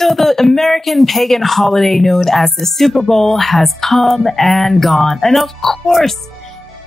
So the American pagan holiday known as the Super Bowl has come and gone. And of course,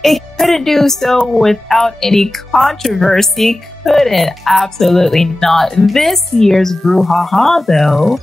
it couldn't do so without any controversy, could it? Absolutely not. This year's brouhaha, though,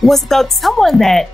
was about someone that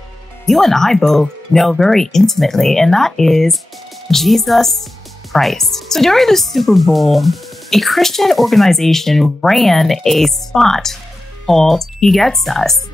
you and I both know very intimately, and that is Jesus Christ. So during the Super Bowl, a Christian organization ran a spot called He Gets Us.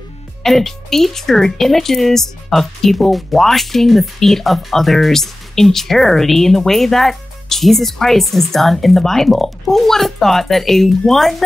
And it featured images of people washing the feet of others in charity in the way that Jesus Christ has done in the Bible. Who would have thought that a one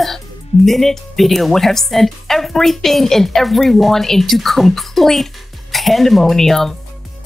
minute video would have sent everything and everyone into complete pandemonium,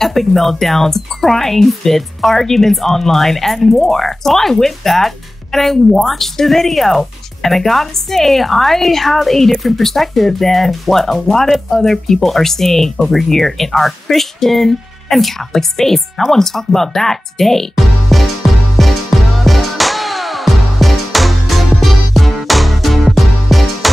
epic meltdowns, crying fits, arguments online, and more? So I went back and I watched the video. And I gotta say, I have a different perspective than what a lot of other people are seeing over here in our Christian and Catholic space. And I want to talk about that today.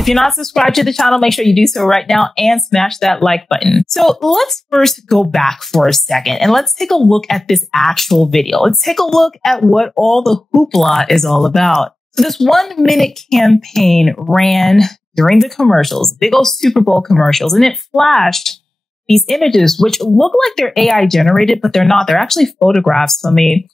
If you're not subscribed to the channel, make sure you do so right now and smash that like button. So let's first go back for a second and let's take a look at this actual video. Let's take a look at what all the hoopla is all about. So this one minute campaign ran during the commercials, big old Super Bowl commercials, and it flashed these images, which look like they're AI generated, but they're not. They're actually photographs from a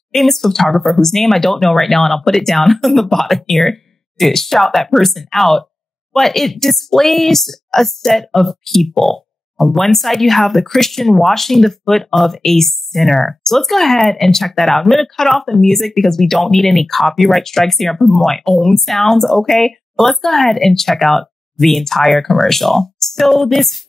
famous photographer whose name I don't know right now. And I'll put it down on the bottom here to shout that person out but it displays a set of people. On one side, you have the Christian washing the foot of a sinner. So let's go ahead and check that out. I'm going to cut off the music because we don't need any copyright strikes here and put my own sounds. Okay. But let's go ahead and check out the entire commercial. So this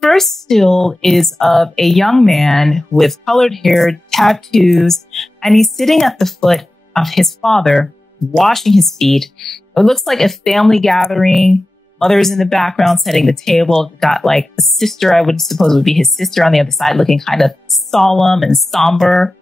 first still is of a young man with colored hair, tattoos, and he's sitting at the foot of his father, washing his feet. It looks like a family gathering. Others in the background setting the table. Got like a sister, I would suppose would be his sister on the other side, looking kind of solemn and somber.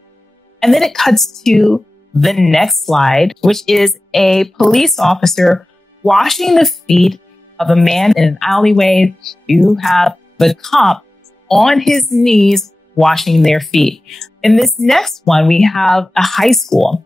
And then it cuts to the next slide, which is a police officer washing the feet of a man in an alleyway. You have the cop on his knees washing their feet. In this next one, we have a high school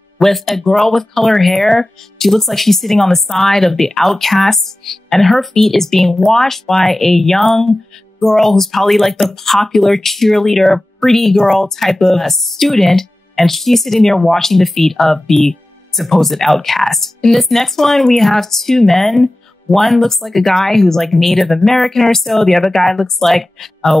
with a girl with color hair. She looks like she's sitting on the side of the outcast, and her feet is being washed by a young girl who's probably like the popular cheerleader, pretty girl type of a student. And she's sitting there washing the feet of the supposed outcast. In this next one, we have two men. One looks like a guy who's like Native American or so. The other guy looks like a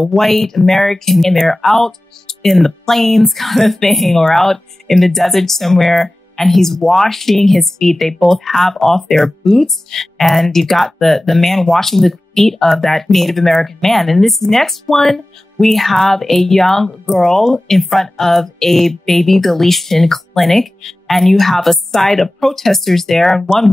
white American and they're out in the plains kind of thing or out in the desert somewhere and he's washing his feet. They both have off their boots and you've got the, the man washing the feet of that Native American man. And this next one, we have a young girl in front of a baby deletion clinic and you have a side of protesters there and one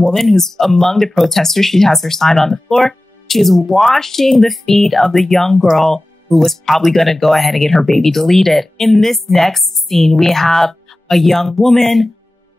woman who's among the protesters. She has her sign on the floor. She's washing the feet of the young girl who was probably going to go ahead and get her baby deleted. In this next scene, we have a young woman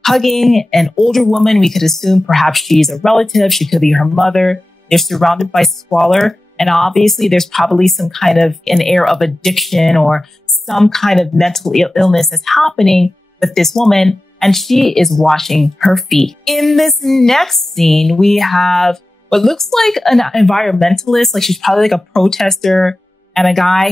hugging an older woman. We could assume perhaps she's a relative. She could be her mother. They're surrounded by squalor. And obviously there's probably some kind of an air of addiction or some kind of mental illness that's happening with this woman. And she is washing her feet. In this next scene, we have what looks like an environmentalist, like she's probably like a protester and a guy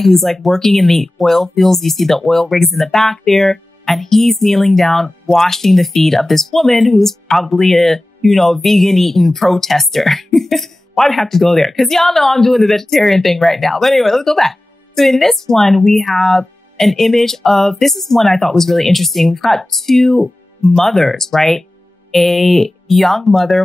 who's like working in the oil fields. You see the oil rigs in the back there and he's kneeling down, washing the feet of this woman who's probably a, you know, vegan eating protester. Why'd I have to go there? Cause y'all know I'm doing the vegetarian thing right now. But anyway, let's go back. So in this one, we have an image of, this is one I thought was really interesting. We've got two mothers, right? A young mother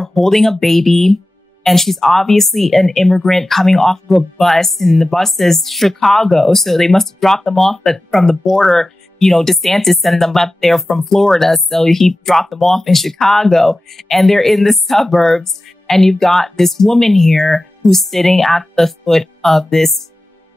holding a baby and she's obviously an immigrant coming off of a bus and the bus says Chicago. So they must have dropped them off from the border. You know, DeSantis sent them up there from Florida. So he dropped them off in Chicago and they're in the suburbs. And you've got this woman here who's sitting at the foot of this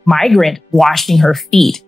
migrant washing her feet.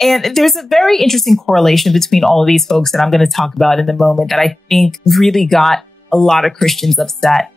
And there's a very interesting correlation between all of these folks that I'm going to talk about in the moment that I think really got a lot of Christians upset.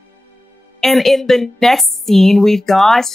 And in the next scene, we've got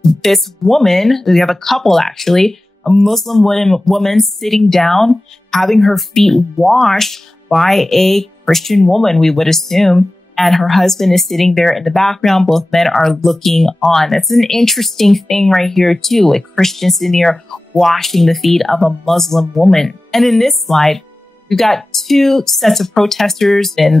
this woman, we have a couple actually, a Muslim woman, woman sitting down, having her feet washed by a Christian woman, we would assume. And her husband is sitting there in the background. Both men are looking on. That's an interesting thing right here, too. A Christian sitting there washing the feet of a Muslim woman. And in this slide, we've got two sets of protesters, and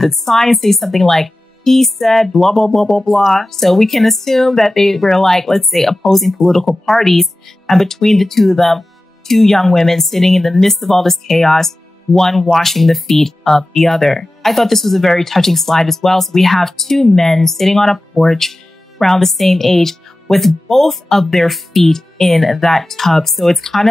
the signs say something like, he said, blah, blah, blah, blah, blah. So we can assume that they were like, let's say, opposing political parties. And between the two of them, two young women sitting in the midst of all this chaos, one washing the feet of the other. I thought this was a very touching slide as well. So we have two men sitting on a porch around the same age with both of their feet in that tub. So it's kind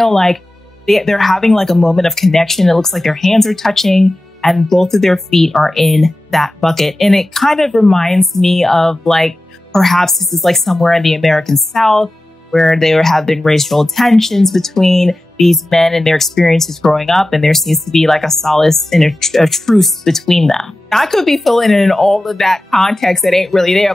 of like they, they're having like a moment of connection. It looks like their hands are touching and both of their feet are in that bucket. And it kind of reminds me of like, perhaps this is like somewhere in the American South where there have been racial tensions between these men and their experiences growing up, and there seems to be like a solace and a, tr- a, truce between them. I could be filling in all of that context that ain't really there,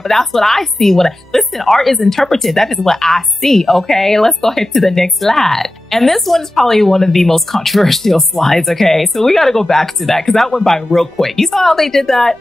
but that's what I see when I listen. Art is interpreted. That is what I see. Okay, let's go ahead to the next slide. And this one is probably one of the most controversial slides. Okay, so we got to go back to that because that went by real quick. You saw how they did that.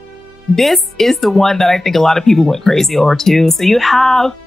This is the one that I think a lot of people went crazy over too. So you have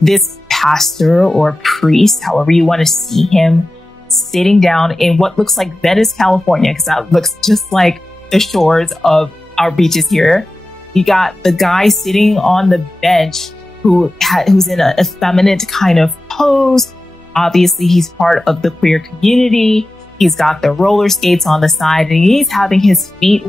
this pastor or priest, however you want to see him, sitting down in what looks like Venice, California, because that looks just like the shores of our beaches here. You got the guy sitting on the bench who ha- who's in a effeminate kind of pose. Obviously, he's part of the queer community. He's got the roller skates on the side and he's having his feet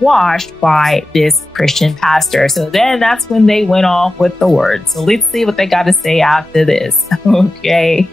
washed by this Christian pastor. So then that's when they went off with the word. So let's see what they got to say after this. Okay.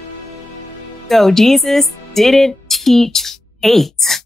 So Jesus didn't teach hate.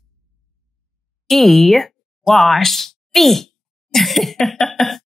He washed feet.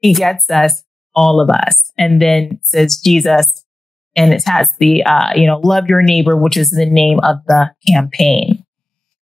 he gets us, all of us. And then says Jesus, and it has the, uh, you know, love your neighbor, which is the name of the campaign.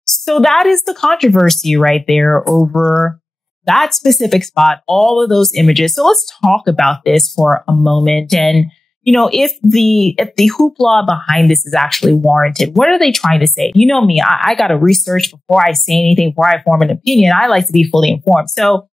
So that is the controversy right there over that specific spot, all of those images. So let's talk about this for a moment. And you know, if the, if the hoopla behind this is actually warranted, what are they trying to say? You know me, I, I got to research before I say anything, before I form an opinion. I like to be fully informed. So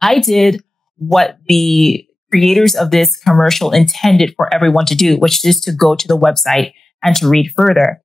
I did what the creators of this commercial intended for everyone to do, which is to go to the website and to read further.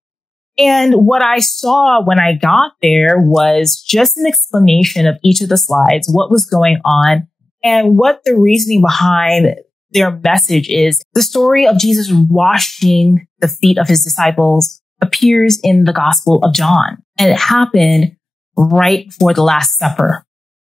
And what I saw when I got there was just an explanation of each of the slides, what was going on and what the reasoning behind their message is the story of Jesus washing the feet of his disciples appears in the Gospel of John. And it happened right before the Last Supper.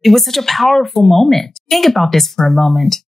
It was such a powerful moment. Think about this for a moment.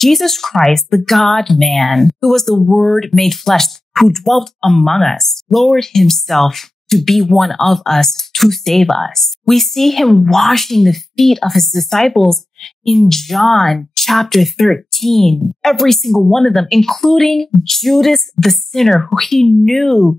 Jesus Christ, the God man, who was the word made flesh, who dwelt among us, lowered himself to be one of us to save us. We see him washing the feet of his disciples in John chapter 13. Every single one of them, including Judas the sinner who he knew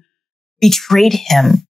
betrayed him,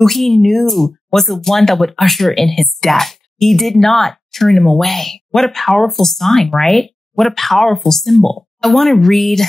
who he knew was the one that would usher in his death. He did not turn him away. What a powerful sign, right? What a powerful symbol. I want to read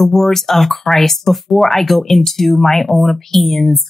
the words of Christ before I go into my own opinions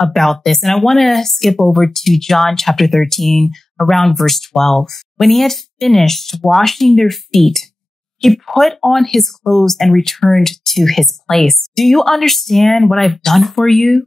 about this. And I want to skip over to John chapter 13 around verse 12. When he had finished washing their feet, he put on his clothes and returned to his place. Do you understand what I've done for you?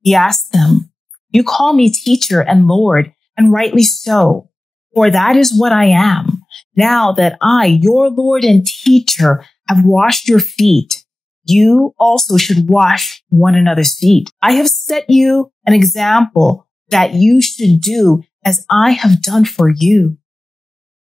He asked them, you call me teacher and Lord, and rightly so, for that is what I am. Now that I, your Lord and teacher, have washed your feet, you also should wash one another's feet. I have set you an example that you should do as I have done for you.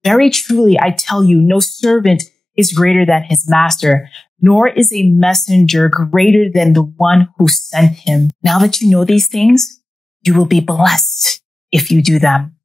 Very truly, I tell you, no servant is greater than his master, nor is a messenger greater than the one who sent him. Now that you know these things, you will be blessed if you do them.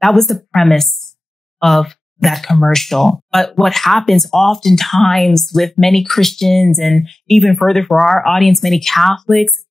That was the premise of that commercial. But what happens oftentimes with many Christians and even further for our audience, many Catholics,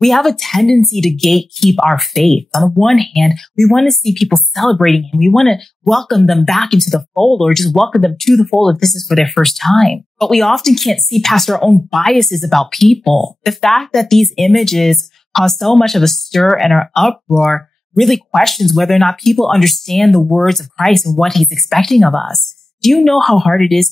We have a tendency to gatekeep our faith. On the one hand, we want to see people celebrating him. We want to welcome them back into the fold or just welcome them to the fold if this is for their first time. But we often can't see past our own biases about people. The fact that these images cause so much of a stir and an uproar really questions whether or not people understand the words of Christ and what he's expecting of us. Do you know how hard it is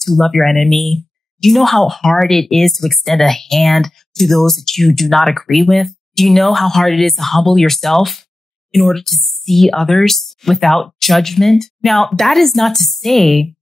to love your enemy? Do you know how hard it is to extend a hand to those that you do not agree with? Do you know how hard it is to humble yourself in order to see others without judgment? Now, that is not to say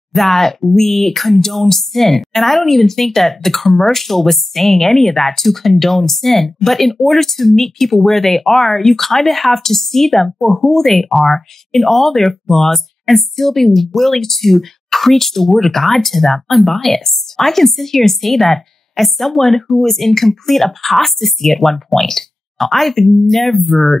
that we condone sin. And I don't even think that the commercial was saying any of that to condone sin. But in order to meet people where they are, you kind of have to see them for who they are in all their flaws and still be willing to preach the word of God to them unbiased. I can sit here and say that as someone who was in complete apostasy at one point. Now, I've never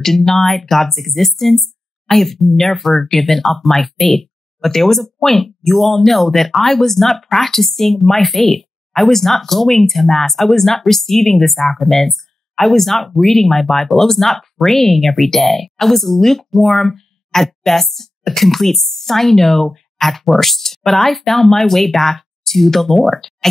denied God's existence. I have never given up my faith. But there was a point, you all know, that I was not practicing my faith. I was not going to mass. I was not receiving the sacraments. I was not reading my Bible. I was not praying every day. I was lukewarm at best, a complete CINO at worst. But I found my way back to the Lord. I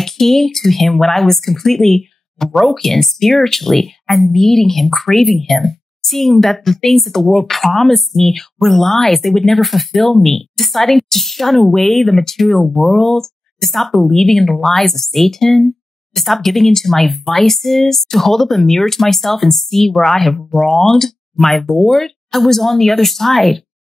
came to him when I was completely broken spiritually and needing him, craving him, seeing that the things that the world promised me were lies. They would never fulfill me, deciding to shun away the material world, to stop believing in the lies of Satan, to stop giving into my vices, to hold up a mirror to myself and see where I have wronged my Lord. I was on the other side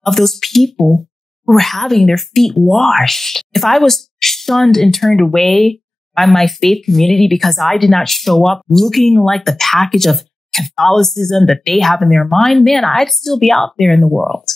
of those people were having their feet washed. If I was shunned and turned away by my faith community because I did not show up looking like the package of Catholicism that they have in their mind, man, I'd still be out there in the world.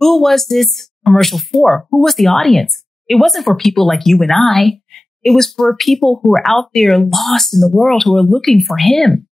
Who was this commercial for? Who was the audience? It wasn't for people like you and I. It was for people who are out there lost in the world who are looking for him.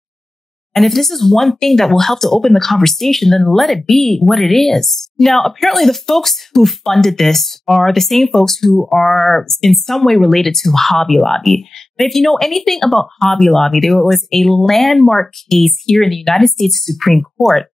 And if this is one thing that will help to open the conversation, then let it be what it is. Now, apparently the folks who funded this are the same folks who are in some way related to Hobby Lobby. And if you know anything about Hobby Lobby, there was a landmark case here in the United States Supreme Court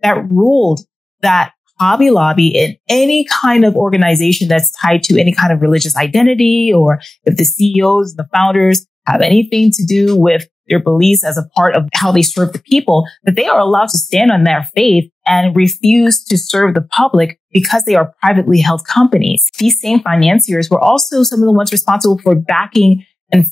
that ruled that Hobby Lobby in any kind of organization that's tied to any kind of religious identity or if the CEOs, the founders have anything to do with their beliefs as a part of how they serve the people, that they are allowed to stand on their faith and refuse to serve the public because they are privately held companies. These same financiers were also some of the ones responsible for backing and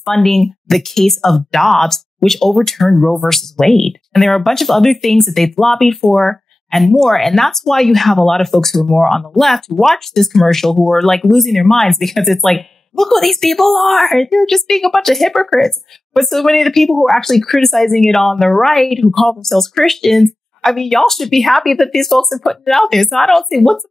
funding the case of Dobbs, which overturned Roe versus Wade. And there are a bunch of other things that they've lobbied for and more. And that's why you have a lot of folks who are more on the left who watch this commercial who are like losing their minds because it's like, look who these people are. They're just being a bunch of hypocrites. But so many of the people who are actually criticizing it on the right, who call themselves Christians, I mean, y'all should be happy that these folks are putting it out there. So I don't see what's the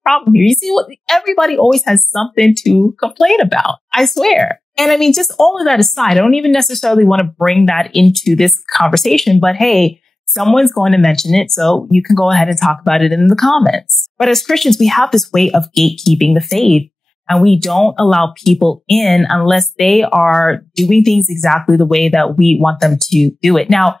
problem here. You see what everybody always has something to complain about. I swear. And I mean, just all of that aside, I don't even necessarily want to bring that into this conversation, but hey, someone's going to mention it. So you can go ahead and talk about it in the comments. But as Christians, we have this way of gatekeeping the faith and we don't allow people in unless they are doing things exactly the way that we want them to do it. Now,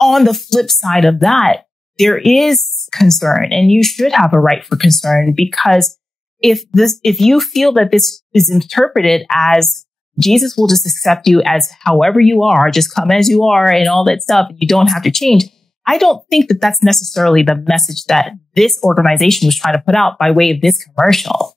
on the flip side of that, there is concern and you should have a right for concern because if this, if you feel that this is interpreted as Jesus will just accept you as however you are, just come as you are and all that stuff, and you don't have to change. I don't think that that's necessarily the message that this organization was trying to put out by way of this commercial.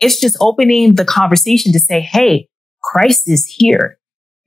It's just opening the conversation to say, Hey, Christ is here.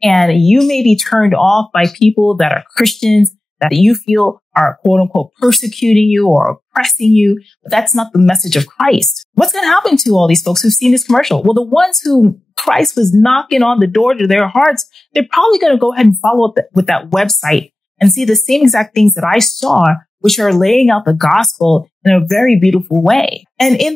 And you may be turned off by people that are Christians that you feel are quote unquote persecuting you or oppressing you, but that's not the message of Christ. What's going to happen to all these folks who've seen this commercial? Well, the ones who Christ was knocking on the door to their hearts, they're probably going to go ahead and follow up with that website and see the same exact things that I saw which are laying out the gospel in a very beautiful way. And in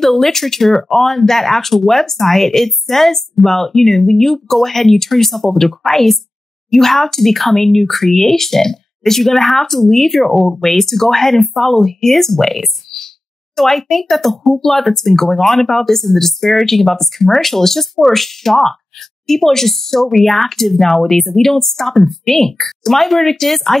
the literature on that actual website, it says, well, you know, when you go ahead and you turn yourself over to Christ, you have to become a new creation, that you're going to have to leave your old ways to go ahead and follow his ways. So I think that the hoopla that's been going on about this and the disparaging about this commercial is just for a shock people are just so reactive nowadays that we don't stop and think. So my verdict is I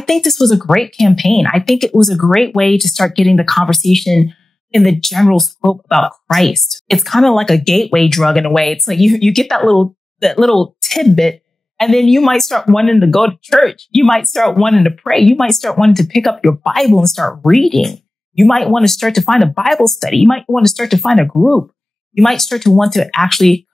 think this was a great campaign. I think it was a great way to start getting the conversation in the general scope about Christ. It's kind of like a gateway drug in a way. It's like you, you get that little, that little tidbit and then you might start wanting to go to church. You might start wanting to pray. You might start wanting to pick up your Bible and start reading. You might want to start to find a Bible study. You might want to start to find a group. You might start to want to actually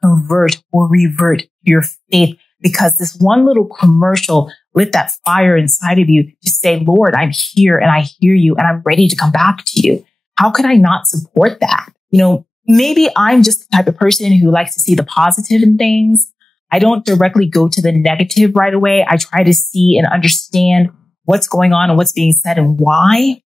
convert or revert your faith because this one little commercial lit that fire inside of you to say, Lord, I'm here and I hear you and I'm ready to come back to you. How could I not support that? You know, maybe I'm just the type of person who likes to see the positive in things. I don't directly go to the negative right away. I try to see and understand what's going on and what's being said and why.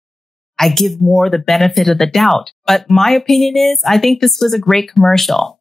I give more the benefit of the doubt. But my opinion is I think this was a great commercial.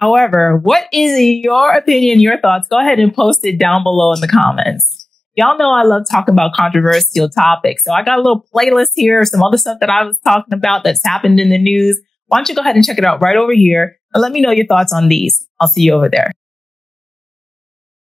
However, what is your opinion, your thoughts? Go ahead and post it down below in the comments. Y'all know I love talking about controversial topics. So I got a little playlist here, some other stuff that I was talking about that's happened in the news. Why don't you go ahead and check it out right over here and let me know your thoughts on these. I'll see you over there.